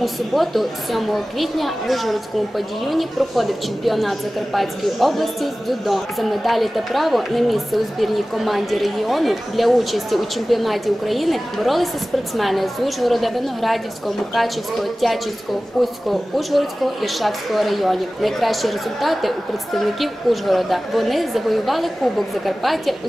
У суботу, 7 квітня, в Ужгородському подіюні проходив чемпіонат Закарпатської області з дзюдо. За медалі та право на місце у збірній команді регіону для участі у чемпіонаті України боролися спортсмени з Ужгорода, Виноградівського, Мукачівського, Тячівського, Хуського, Ужгородського і Шавського районів. Найкращі результати у представників Ужгорода. Вони завоювали Кубок Закарпаття у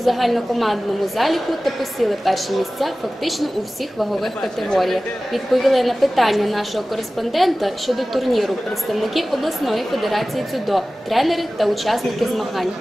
загальнокомандному заліку та посіли перші місця фактично у всіх вагових категоріях. Відповіли на питання нашого кореспондента щодо турніру представники обласної федерації дзюдо, тренери та учасники змагань.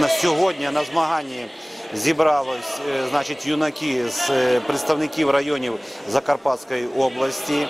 На сьогодні на змаганні зібралось е, значить, юнаки з е, представників районів Закарпатської області.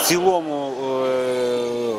В цілому е,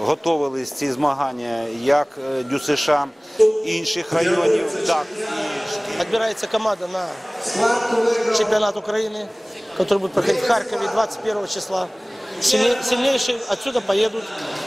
готовились ці змагання як ДЮСШ інших районів, так і Отбирается команда на чемпионат Украины, который будет проходить в Харькове 21 числа. Сильне- Сильнейшие отсюда поедут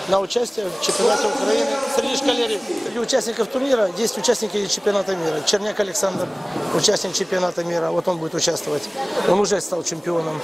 на участие в чемпионате Украины. Среди среди участников турнира есть участники чемпионата мира. Черняк Александр, участник чемпионата мира, вот он будет участвовать. Он уже стал чемпионом.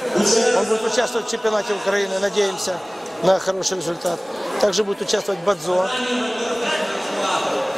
Он будет участвовать в чемпионате Украины, надеемся на хороший результат. Также будет участвовать Бадзо,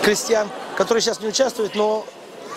Крестьян, который сейчас не участвует, но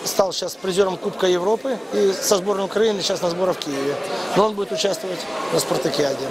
стал сейчас призером Кубка Европы и со сборной Украины сейчас на сборах в Киеве. Но он будет участвовать на спартакиаде.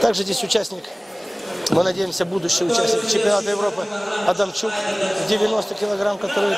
Также здесь участник, мы надеемся, будущий участник чемпионата Европы Адамчук, 90 килограмм, который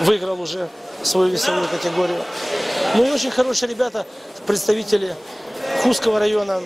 выиграл уже свою весовую категорию. Ну и очень хорошие ребята, представители Хузского района,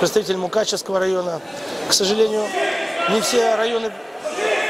представители Мукачевского района. К сожалению, не все районы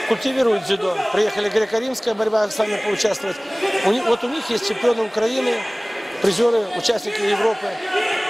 культивируют дзюдо. Приехали греко-римская борьба с нами поучаствовать. У них, вот у них есть чемпионы Украины, призеры, участники Европы.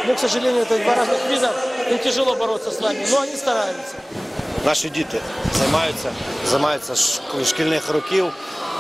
Но, к сожалению, это два разных вида. Им тяжело бороться с нами, но они стараются. Наші діти займаються, займаються з шк- шкільних років.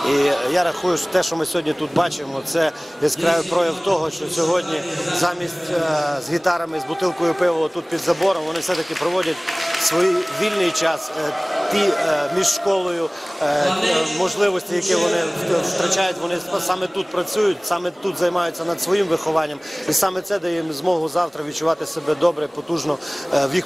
І я рахую, що те, що ми сьогодні тут бачимо, це яскравий прояв того, що сьогодні замість е, з гітарами, з бутилкою пива тут під забором, вони все-таки проводять свій вільний час, е, ті е, між школою е, е, можливості, які вони втрачають, вони саме тут працюють, саме тут займаються над своїм вихованням. І саме це дає їм змогу завтра відчувати себе добре, потужно е, в їх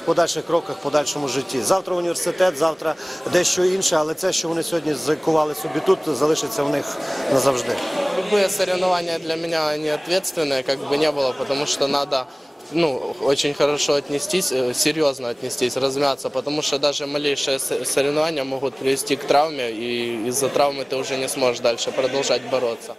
подальших кроках, в подальшому житті. Завтра університет, завтра дещо інше, але це, що вони сьогодні закували собі тут, залишиться в них назавжди. Любые соревнования для меня они ответственные, как бы не было, потому что надо ну, очень хорошо отнестись, э, серьезно отнестись, размяться, потому что даже малейшие с- соревнования могут привести к травме, и из-за травмы ты уже не сможешь дальше продолжать бороться.